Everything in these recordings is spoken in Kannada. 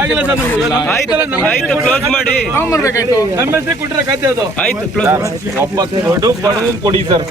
ಆಗಿಲ್ಲ ಸರ್ ನಮ್ಗೆ. ಆಯ್ತು ಆಯ್ತು ಕ್ಲೋಸ್ ಮಾಡಿ. ನಮ್ಮ ಹೆಸರು ಕೊಟ್ಟಿರೋ ಖಾತೆ ಅದು. ಆಯ್ತು ಕ್ಲೋಸ್ ಒಬ್ಬ ಕಡು ಸರ್.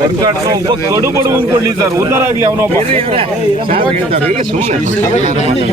ಸರ್ಕಾರ ಒಬ್ಬ ಕಡು ಕೊಡ್ಲಿ ಸರ್. ಉದ್ದಾರ ಆಗ್ಲಿ ಅವನೊಬ್ಬ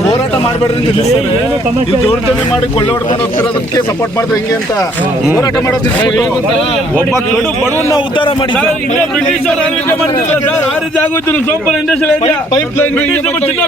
ಹೋರಾಟ ಮಾಡಬೇಡ್ರಿ ದೌರ್ಜನ್ಯ ಮಾಡಿ ಕೊಳ್ಳೆ ಹೊಡ್ಕೊಂಡು ಹೋಗ್ತಿರೋದಕ್ಕೆ ಸಪೋರ್ಟ್ ಮಾಡಿದ್ರೆ ಹೆಂಗೆ ಅಂತ ಹೋರಾಟ ಮಾಡೋದು ನಿಲ್ಲಿಸ್ಬಿಟ್ಟು ಒಬ್ಬ ಕಡು ಬಡವನ್ನ ಉದ್ಧಾರ ಮಾಡಿ ಸರ್, ಸರ್ ಇಲ್ಲೇ ಬ್ರಿಟಿಷರು ಆಳ್ವಿಕೆ ಮಾಡ್ತಿದ್ರು ಸರ್. ಆ ರೀತಿ ಆಗೋಯ್ತು ಸೋಂಪುರ ಇಂಡಸ್ಟ್ರಿಯಲ್ ಏರಿಯಾ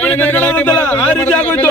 ಬೆಳೀತಾ ಇರೋದಲ್ಲ, ಆ ರೀತಿ ಆಗೋಯ್ತು.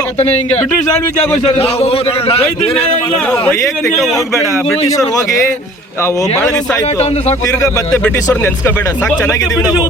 ಬ್ರಿಟಿಷ್ ಆಳ್ವಿಕೆ ಆಗೋಯ್ತು ಸರ್ ಇಲ್ಲ ವೈಯಕ್ತಿಕ ಹೋಗ್ಬೇಡ. ಬ್ರಿಟಿಷರು ಹೋಗಿ ಅವು ಬಹಳ ದಿವಸ ಆಯ್ತು ತಿರ್ಗಾ ಮತ್ತೆ ಬ್ರಿಟಿಷರ್ ನೆನ್ಸ್ಕೋಬೇಡ ಸಾಕ್ ಚೆನ್ನಾಗಿದೀವಿ ನಾವು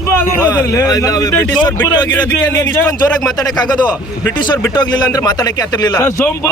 ನಾವು ಬ್ರಿಟಿಷರ್ ಸೋಂಪುರ ಬಿಟ್ಟು ಹೋಗಿರೋದಕ್ಕೆ ನೀನ್ ಇಷ್ಟೊಂದು ಜೋರಾಗಿ ಮಾತಾಡಕ್ ಆಗೋದು ಬ್ರಿಟಿಷರ್ ಬಿಟ್ಟು ಹೋಗ್ಲಿಲ್ಲ ಅಂದ್ರೆ ಮಾತಾಡಕ್ಕೆ ಆಗ್ತಿರ್ಲಿಲ್ಲ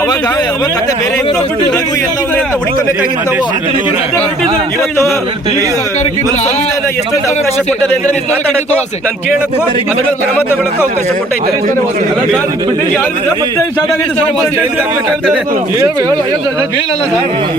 ಅವಾಗ ಅವಾಗ ಕತೆ ಬೇರೆ ಇತ್ತು ರಘು ಎಲ್ಲವನ್ನ ಅಂತ ಹುಡುಕಬೇಕಾಗಿತ್ತು ನಾವು ಇವತ್ತು ಸಂವಿಧಾನ ಎಷ್ಟೊಂದು ಅವಕಾಶ ಕೊಟ್ಟದೆ ಅಂದ್ರೆ ನೀನ್ ಮಾತಾಡಕ್ಕೂ ನಾನು ಕೇಳಕ್ಕೂ ಅದ್ರ ಮೇಲೆ ಕ್ರಮ ತಗೊಳಕ್ಕೂ ಅವಕಾಶ ಕೊಟ್ಟೈತೆ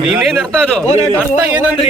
ಇನ್ನೇನ್ ಅರ್ಥ ಅದು ಅರ್ಥ ಏನಂದ್ರಿ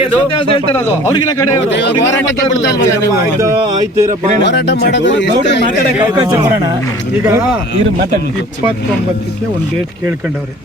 ಇಪ್ಪತ್ತೊಂಬತ್ತಕ್ಕೆ ಒಂದು ಡೇಟ್ ಕೇಳ್ಕೊಂಡವ್ರೆ.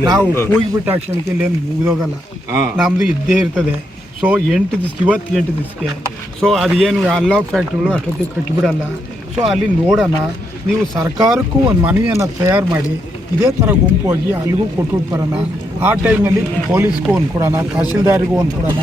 ನಾವು ಕೂಗಿಬಿಟ್ಟ ಕ್ಷಣಕ್ಕೆ ಇಲ್ಲೇನು ಮುಗಿದೋಗಲ್ಲ. ನಮ್ದು ಇದ್ದೇ ಇರ್ತದೆ. ಸೊ ಎಂಟು ದಿವ್ಸ ಇವತ್ತು ಎಂಟು ದಿವಸಕ್ಕೆ. ಸೊ ಅದು ಏನು ಎಲ್ಲ ಫ್ಯಾಕ್ಟ್ರಿಗಳು ಅಷ್ಟೊತ್ತಿಗೆ ಕಟ್ಟಿಬಿಡಲ್ಲ. ಸೊ ಅಲ್ಲಿ ನೋಡೋಣ. ನೀವು ಸರ್ಕಾರಕ್ಕೂ ಒಂದು ಮನವಿಯನ್ನು ತಯಾರು ಮಾಡಿ. ಇದೇ ಥರ ಗುಂಪು ಹೋಗಿ ಅಲ್ಲಿಗೂ ಕೊಟ್ಟು ಬರೋಣ. ಆ ಟೈಮಲ್ಲಿ ಪೊಲೀಸ್ಗೂ ಒಂದು ಕೊಡೋಣ ತಹಸೀಲ್ದಾರಿಗೂ ಒಂದು ಕೊಡೋಣ,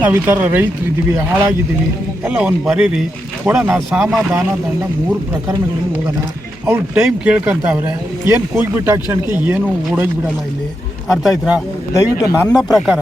ನಾವು ಈ ಥರ ರೈತರಿದ್ದೀವಿ, ಹಾಳಾಗಿದ್ದೀವಿ, ಎಲ್ಲ ಒಂದು ಬರೀರಿ, ಕೊಡೋಣ ಸಮಾಧಾನ ದಂಡ ಮೂರು ಪ್ರಕರಣಗಳಿಗೆ ಹೋಗೋಣ. ಅವ್ರು ಟೈಮ್ ಕೇಳ್ಕೊಂತಾವ್ರೆ, ಏನು ಕೂಗಿಬಿಟ್ಟ ಕ್ಷಣಕ್ಕೆ ಏನು ಓಡೋಗಿ ಬಿಡಲ್ಲ ಇಲ್ಲಿ. ಅರ್ಥ ಆಯ್ತಾ ದಯವಿಟ್ಟು ನನ್ನ ಪ್ರಕಾರ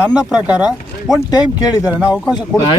ನನ್ನ ಪ್ರಕಾರ ಒಂದು ಟೈಮ್ ಕೇಳಿದ್ದಾರೆ ನಾವು ಅವಕಾಶ ಕೊಡ್ತೀವಿ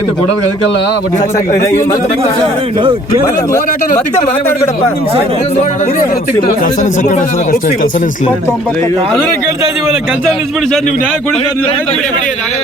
ಇಪ್ಪತ್ತೊಂಬತ್ತಕ್ಕೆ ಅದನ್ನ ಕೇಳ್ತಾ ಇದೀವಲ್ಲ ಕೆಲಸ ನಿಲ್ಸ್ಬಿಡಿ ಸರ್ ನೀವು ನ್ಯಾಯ ಕೊಡಿ ಸರ್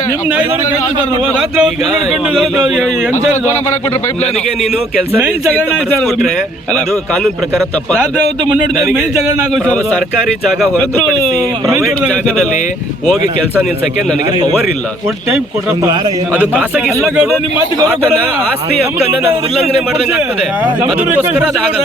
ನಿಮ್ ನ್ಯಾಯದವ್ರು ಕೇಳ್ತೀವಿ ಸರ್ ನಾವು ರಾತ್ರಿ ಹೊತ್ತು ನೋಡ್ಕೊಂಡು ಹೆಂಗ್ ನನಗೆ ನೀನು ಕೆಲಸ Main ಜಗಳನ ಆಯ್ತು ಅದು. ಅಲ್ಲ. ಅದು ಕಾನೂನು ಪ್ರಕಾರ ರಾತ್ರಿ ಹೊತ್ತು ಜಗಳನ ಆಗೋಯ್ತು ಸರ್ ಅದು. ಸರ್ಕಾರಿ ಜಾಗ ಹೊರತುಪಡಿಸಿ ಪ್ರೈವೇಟ್ ಜಾಗದಲ್ಲಿ ಹೋಗಿ ಕೆಲಸ ನಿಲ್ಸಕ್ಕೆ ನನಗೆ ಪವರ್ ಇಲ್ಲ. ಒಂದು ಟೈಮ್ ಕೊಡ್ರಪ್ಪ. ಅದು ಖಾಸಗಿ ಆತನ ಆಸ್ತಿ ಹಕ್ಕನ್ನ ಉಲ್ಲಂಘನೆ ಮಾಡ್ದಂಗೆ ಆಗ್ತದೆ ಅದಕ್ಕೋಸ್ಕರ ನಾವು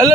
ಅಲ್ಲ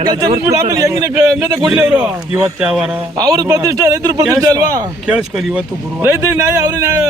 ಕೆಲಸ ಆಮೇಲೆ ಹೆಂಗಿನ ಹೆಂಗದ ಕೊಡ್ಲಿ ಅವರು? ಇವತ್ತು ಯಾವ ಅವ್ರ ಪ್ರತಿಷ್ಠೆ ರೈತರ ಪ್ರತಿಷ್ಠೆ ಅಲ್ವಾ? ಕೇಳಿಸ್ಕೊಳ್ಳಿ ಇವತ್ತು ಗುರುವಾರ. ರೈತರಿಗೆ ನ್ಯಾಯ ಅವ್ರ ನ್ಯಾಯ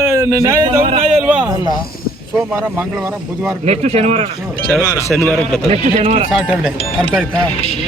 ನ್ಯಾಯ ಅವ್ರ ನ್ಯಾಯ ಅಲ್ವಾ? ಸೋಮವಾರ ಮಂಗಳವಾರ ಬುಧವಾರ ಶನಿವಾರ. ಬರ್ತದೆ ಸಾಟರ್ಡೆ ಅರ್ಥ ಆಯ್ತಾ?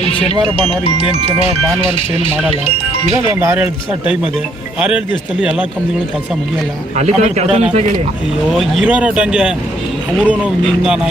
ಈ ಶನಿವಾರ ಭಾನುವಾರ ಇಲ್ಲೇನು ಶನಿವಾರ ಭಾನುವಾರ ಏನು ಮಾಡಲ್ಲ. ಇರೋದು ಒಂದು ಆರೇಳು ದಿವಸ ಟೈಮ್ ಇದೆ ಆರೇಳು ದಿವಸದಲ್ಲಿ ಎಲ್ಲ ಕಂಪ್ನಿಗಳು ಕೆಲಸ ಮುಗಿಯಲ್ಲ. ಅಯ್ಯೋ ಇರೋ ಅಯ್ಯೋ ಹಂಗೆ ಅವರು ಇನ್ನ ನಾ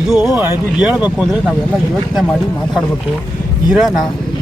ಇದು ಅದು ಹೇಳ್ಬೇಕು ಅಂದರೆ ನಾವೆಲ್ಲ ಯೋಚನೆ ಮಾಡಿ ಮಾತಾಡಬೇಕು. ಇರೋಣ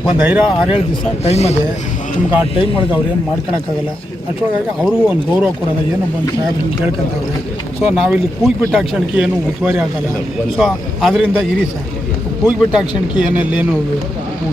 ಒಂದು ಐರ ಆರೇಳು ದಿವಸ ಟೈಮ್ ಅದೇ. ನಮ್ಗೆ ಆ ಟೈಮ್ ಒಳಗೆ ಅವ್ರು ಏನು ಮಾಡ್ಕೊಳಕ್ಕಾಗಲ್ಲ. ಅಷ್ಟರೊಳಗಾಗಿ ಅವ್ರಿಗೂ ಒಂದು ಗೌರವ ಕೊಡೋಣ. ಏನೋ ಬಂದು ಸಾಹೇಬ್ರು ಕೇಳ್ಕೊಂತವ್ರೆ. ಸೊ ನಾವಿಲ್ಲಿ ಕೂಗಿಬಿಟ್ಟ ಕ್ಷಣಕ್ಕೆ ಏನು ಉತ್ತುವರಿ ಆಗಲ್ಲ. ಸೊ ಅದರಿಂದ ಇರಿ ಸರ್. ಕೂಗಿಬಿಟ್ಟ ಕ್ಷಣಕ್ಕೆ ಏನೆಲ್ಲೇನು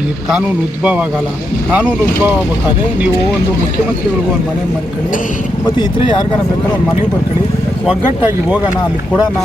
ಈ ಕಾನೂನು ಉದ್ಭವ ಆಗಲ್ಲ. ಕಾನೂನು ಉದ್ಭವ ಆಗ್ಬೇಕಾದ್ರೆ ನೀವು ಒಂದು ಮುಖ್ಯಮಂತ್ರಿಗಳಿಗೂ ಒಂದು ಮನೆ ಮಾಡ್ಕೊಳ್ಳಿ. ಮತ್ತು ಇತರೆ ಯಾರಿಗಾರ ಬೇಕಾದ್ರೆ ಒಂದು ಮನೆಗೆ ಬರ್ಕೊಳ್ಳಿ. ಒಗ್ಗಟ್ಟಾಗಿ ಹೋಗೋಣ, ಅಲ್ಲಿ ಕೊಡೋಣ.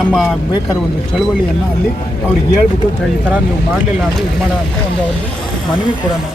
ನಮ್ಮ ಬೇಕಾದ್ರೆ ಒಂದು ಚಳುವಳಿಯನ್ನು ಅಲ್ಲಿ ಅವ್ರಿಗೆ ಹೇಳ್ಬಿಟ್ಟು ಈ ಥರ ನೀವು ಮಾಡಲಿಲ್ಲ ಅಂದರೆ ಇದು ಮಾಡೋಣ ಅಂತ ಒಂದು ಅವ್ರಿಗೆ ಮನವಿ ಕೊಡೋಣ.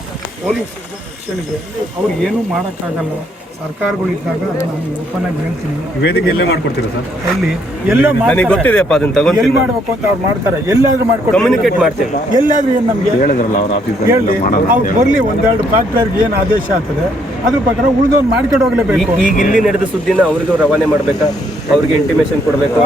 ಪೊಲೀಸ್ ರಕ್ಷಣೆಗೆ ಅವ್ರು ಏನೂ ಮಾಡೋಕ್ಕಾಗಲ್ಲ. ಸರ್ಕಾರಗಳಿದ್ದಾಗ ಅದು ನಾನು ಓಪನ್ ಆಗಿ ಹೇಳ್ತೀನಿ. ವೇದಿಕೆ ಎಲ್ಲೇ ಮಾಡ್ಕೊಡ್ತೀರಾ ಸರ್? ಎಲ್ಲಿ? ಎಲ್ಲ ನನಗೆ. ಗೊತ್ತಿದೆಯಪ್ಪ ಅದನ್ನ ಎಲ್ಲಿ ಮಾಡಬೇಕು ಮಾಡ್ಬೇಕು ಅಂತ ಅವ್ರು ಮಾಡ್ತಾರೆ. ಎಲ್ಲಾದ್ರೂ ಮಾಡ್ಕೊಡಿ ಕಮ್ಯುನಿಕೇಟ್ ಮಾಡ್ತೀವಿ. ಎಲ್ಲಾದ್ರೂ ಏನು ನಮಗೆ? ಹೇಳಿದ್ರಲ್ಲ ಅವ್ರ ಆಫೀಸ್ ಹೇಳಿ ಅವ್ರು ಬರಲಿ ಒಂದೆರಡು ಫ್ಯಾಕ್ಟರಿಗೆ ಏನು ಆದೇಶ ಆಗ್ತದೆ? ಅದ್ರ ಪ್ರಕಾರ ಉಳಿದೊಂದು ಮಾಡ್ಕೊಂಡು ಹೋಗ್ಲೇಬೇಕು. ಈಗ ಇಲ್ಲಿ ನಡೆದ ಸುದ್ದಿನ ಅವ್ರಿಗೂ ರವಾನೆ ಮಾಡ್ಬೇಕಾ? ಅವ್ರಿಗೆ ಇಂಟಿಮೇಷನ್ ಕೊಡಬೇಕು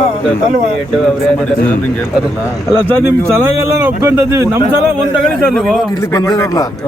ಅಲ್ಲ ಸರ್ ನಿಮ್ ಸಲಹೆ ಎಲ್ಲ ಒಪ್ಕೊಂತಿದ್ವಿ ನಮ್ ಸಲ ಒಂದ್ ತಗೊಳ್ಳಿ ಸರ್ ನೀವು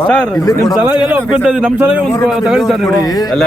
ಸರ್ ನಿಮ್ ಸಲಹೆ ಎಲ್ಲ ಒಪ್ಕೊಂತಿದ್ವಿ ನಮ್ ಸಲಹೆ ಒಂದ್ ತಗೊಳ್ಳಿ ಸರ್ ನೀವು ಅಲ್ಲ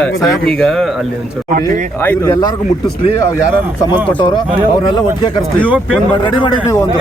ಈಗ ಅಲ್ಲಿ ಒಂಚೂರು ಆಯ್ತು ಎಲ್ಲರಿಗೂ ಮುಟ್ಟಿಸ್ಲಿ ಯಾರು ಸಂಬಂಧಪಟ್ಟವರು ಅವ್ರನ್ನೆಲ್ಲ ಒಟ್ಟಿಗೆ ಕರೆಸ್ಲಿ ರೆಡಿ ಮಾಡಿ ನೀವು ಒಂದು.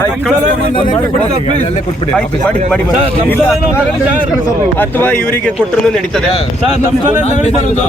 ಅಥವಾ ಇವರಿಗೆ ಕೊಟ್ಟರು ನಡೀತದೆ.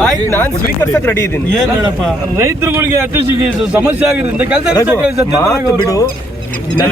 ಆಯ್ತು ನಾನ್ ಸ್ವೀಕರಿಸಕ್ ರೆಡಿ ಇದ್ದೀನಿ ಏನು ಹೇಳಪ್ಪ ರೈತರುಗಳಿಗೆ ಅಟ್ಲೀಸ್ಟ್ ಇದು ಸಮಸ್ಯೆ ಆಗಿರೋದ್ರಿಂದ ಕೆಲಸ ಮಾತು ಬಿಡು. ನೀನ್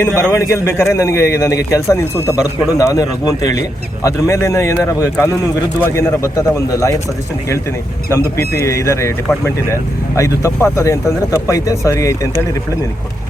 ಏನು ಬರವಣಿಗೆಯಲ್ಲಿ ಬೇಕಾದ್ರೆ ನನಗೆ ನನಗೆ ಕೆಲಸ ನಿಲ್ಸು ಅಂತ ಬರೆದುಕೊಡು ನಾನೇ ರಘು ಅಂತ ಹೇಳಿ. ಅದ್ರ ಮೇಲೆ ಏನಾರ ಕಾನೂನು ವಿರುದ್ಧವಾಗಿ ಏನಾರ ಬರ್ತದ ಒಂದು ಲಾಯರ್ ಸಜೆಷನ್ ಹೇಳ್ತೀನಿ. ನಮ್ದು ಪಿ ಪಿ ಇದಾರೆ ಡಿಪಾರ್ಟ್ಮೆಂಟ್ ಇದೆ. ಇದು ತಪ್ಪಾಗ್ತದೆ ಅಂತಂದ್ರೆ ತಪ್ಪೈತೆ ಸರಿ ಐತೆ ಅಂತ ಹೇಳಿ ರಿಪ್ಲೈ ನಿನಗೆ ಕೊಡ್ತೀನಿ.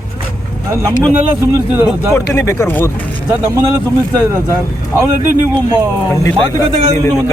ನಮ್ಮನ್ನೆಲ್ಲ ಸುಮ್ಮನಿರ್ತಿದ್ದಾರೆ ಕೊಡ್ತೀನಿ ಬೇಕಾದ್ರೆ ಓದು. ಸರ್ ನಮ್ಮನ್ನೆಲ್ಲ ಸುಮ್ಮನಿಸ್ತಾ ಇದ್ದಾರೆ ಸರ್? ಅವ್ರಲ್ಲಿ ನೀವು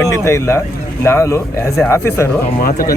ಖಂಡಿತ ಇಲ್ಲ. ಇಲ್ಲ, ಇಲ್ಲ, ಇಲ್ಲ ನಾನು ಆಸ್ ಎ ಆಫೀಸರ್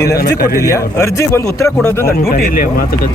ನೀನು ಅರ್ಜಿ ಕೊಟ್ಟಿದ್ಯಾ? ಅರ್ಜಿಗೆ ಒಂದು ಉತ್ತರ ಕೊಡೋದು ನನ್ನ ಡ್ಯೂಟಿ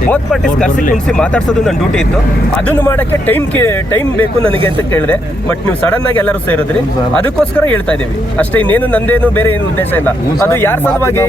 ಬೋತ್ ಪಾರ್ಟೀಸ್ ಕರ್ಸಿ ಕುಣಿಸಿ ಮಾತಾಡ್ಸೋದು ನನ್ನ ಡ್ಯೂಟಿ ಇತ್ತು. ಅದನ್ನು ಮಾಡಕ್ಕೆ ಟೈಮ್ ಟೈಮ್ ಬೇಕು ನನಗೆ ಅಂತ ಕೇಳಿದೆ. ಬಟ್ ನೀವು ಸಡನ್ ಆಗಿ ಎಲ್ಲರೂ ಸೇರಿದ್ರಿ. ಅದಕ್ಕೋಸ್ಕರ ಹೇಳ್ತಾ ಇದೀವಿ ಅಷ್ಟೇ ಇನ್ನೇನು ನಂದೇನು ಬೇರೆ ಏನು ಉದ್ದೇಶ ಇಲ್ಲ. ಅದು ಯಾರ ಸಲುವಾಗಿ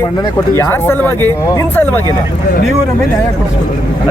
ಯಾರ ಸಲುವಾಗಿ? ನಿನ್ ಸಲುವಾಗಿ ನೀವು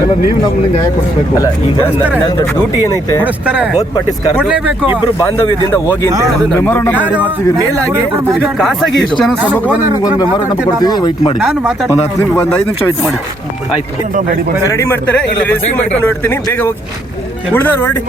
ಅಲ್ಲ ನೀವು ನಮ್ಗೆ ನ್ಯಾಯ ಕೊಡಿಸ್ಬೇಕು. ಅಲ್ಲ ಈಗ ನನ್ನ ಡ್ಯೂಟಿ ಏನೈತೆ. ಬೋತ್ ಪಾರ್ಟೀಸ್ ಕೊಡ್ಲೇಬೇಕು. ಇಬ್ರು ಬಾಂಧವ್ಯದಿಂದ ಹೋಗಿ ಅಂತ ಹೇಳೋದು ನನ್ನ ಮೆಮೊರಂಡಮ್ ಮಾಡ್ತೀವಿ. ಮೇಲಾಗಿ ಇದು ಖಾಸಗಿ ಸಭೆಗೆ ಬಂದು ನಿಮ್ಗೆ ಒಂದು ಕೊಡ್ತೀವಿ ವೆಯ್ಟ್ ಮಾಡಿ. ಒಂದು ಹತ್ತು ನಿಮಿಷ ಒಂದು ಐದು ನಿಮಿಷ ವೆಯ್ಟ್ ಮಾಡಿ. ಆಯ್ತು. ರೆಡಿ ಮಾಡ್ತಾರೆ ಇಲ್ಲಿ ರಿಸೀವ್ ಮಾಡ್ಕೊಂಡು ಹೊರಡ್ತೀನಿ ಬೇಗ ಹೋಗಿ. ಉಳ್ದಾರ್ ಹೊರಡಿ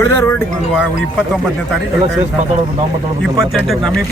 ಉಳ್ದಾರ್ ಹೊರಡಿ. ಇಪ್ಪತ್ತೊಂಬತ್ತನೇ ತಾರೀಕು. ಇಪ್ಪತ್ತೆಂಟಕ್ಕೆ ನಮಗೆ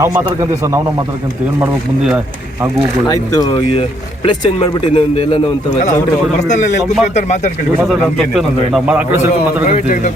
ನಾವು ಮಾತಾಡ್ಕೊಂತೀವಿ ಸರ್ ನಾವು ನಾವು ಮಾತಾಡ್ಕೊಂತೀವಿ. ಏನ್ ಮಾಡ್ಬೇಕು ಮುಂದೆ ಆಗು ಆಯ್ತು ಪ್ಲೇಸ್ ಚೇಂಜ್ ಮಾಡ್ಬಿಟ್ಟು ಇನ್ನೊಂದು ಎಲ್ಲ ನಾವು ಮಾತಾಡ್ಕೊಂಡು ನಾವು ಆ ಕಡೆ ಸೇರ್ಕೊಂಡು ಮಾತಾಡ್ಕೊಂತೀವಿ.